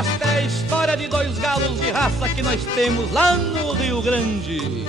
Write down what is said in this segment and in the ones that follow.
esta é a história de dois galos de raça que nós temos lá no Rio Grande.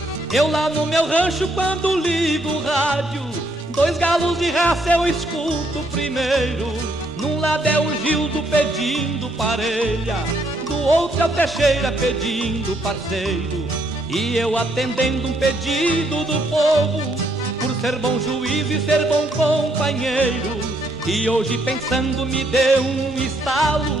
Eu lá no meu rancho, quando ligo o rádio, dois galos de raça eu escuto primeiro. Num lado é o Gildo pedindo parelha, do outro é o Teixeira pedindo parceiro. E eu atendendo um pedido do povo, por ser bom juiz e ser bom companheiro. E hoje pensando me deu um estalo,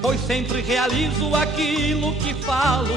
pois sempre realizo aquilo que falo.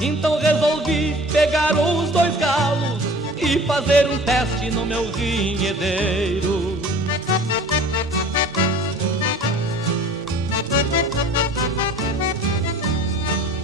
Então resolvi pegar os dois galos e fazer um teste no meu rinhedeiro.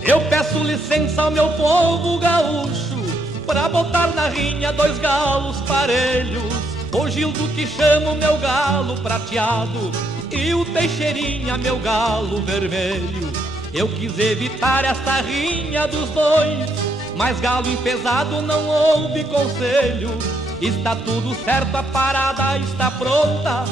Eu peço licença ao meu povo gaúcho Pra botar na rinha dois galos parelhos O Gildo que chama o meu galo prateado E o Teixeirinha meu galo vermelho eu quis evitar esta rinha dos dois, mas galo empesado não houve conselho. Está tudo certo, a parada está pronta.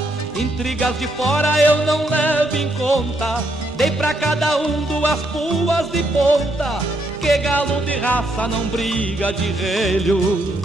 Intrigas de fora eu não levo em conta. Dei pra cada um duas puas de ponta. Que galo de raça não briga de relho.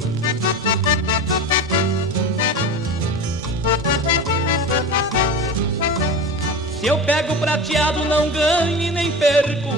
Se eu pego prateado, não ganho e nem perco.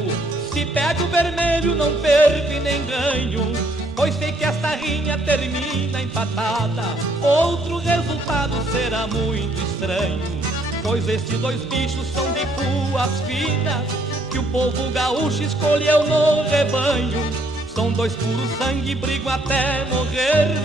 Se pego vermelho, não perco e nem ganho. Pois sei que esta rinha termina empatada. Outro resultado será muito estranho. Pois estes dois bichos são de puas finas. Que o povo gaúcho escolheu no rebanho. São dois puros sangue, brigam até morrer.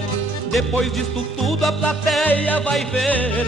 Depois disto tudo, a plateia vai ver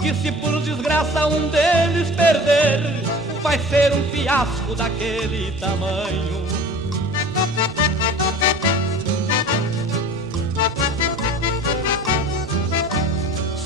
que se por desgraça um deles perder, vai ser um fiasco daquele tamanho.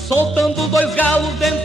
Soltando dois galos dentro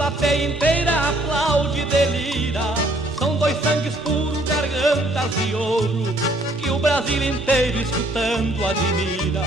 a plateia inteira aplaude e delira. São dois sangues puros, gargantas de ouro, que o Brasil inteiro escutando admira.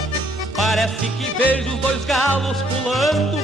Parece que vejo os dois galos pulando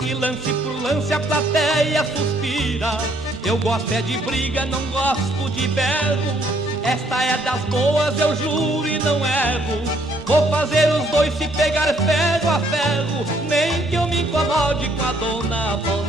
E lance por lance a plateia suspira Eu gosto é de briga, não gosto de berro Esta é das boas, eu juro e não erro Vou fazer os dois se pegar ferro a ferro Nem que eu me incomode com a dona Palmira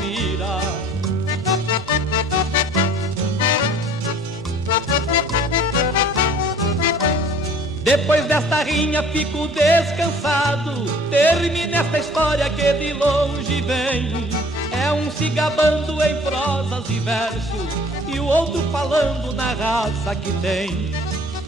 Depois desta rinha fico descansado. Termina esta história que de longe vem. É um se gabando em prosas e versos, e o outro falando na raça que tem.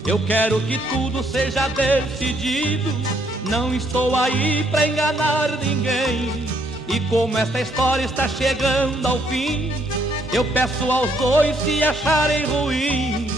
Eu quero que tudo seja decidido. Não estou aí pra enganar ninguém. E como esta história está chegando ao fim, eu peço aos dois se acharem ruim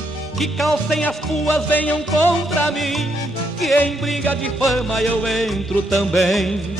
que calcem as puas, venham contra mim, que em briga de fama eu entro também.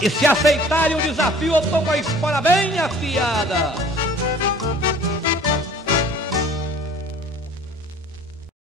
E se aceitarem o desafio, eu tô com a espora bem afiada.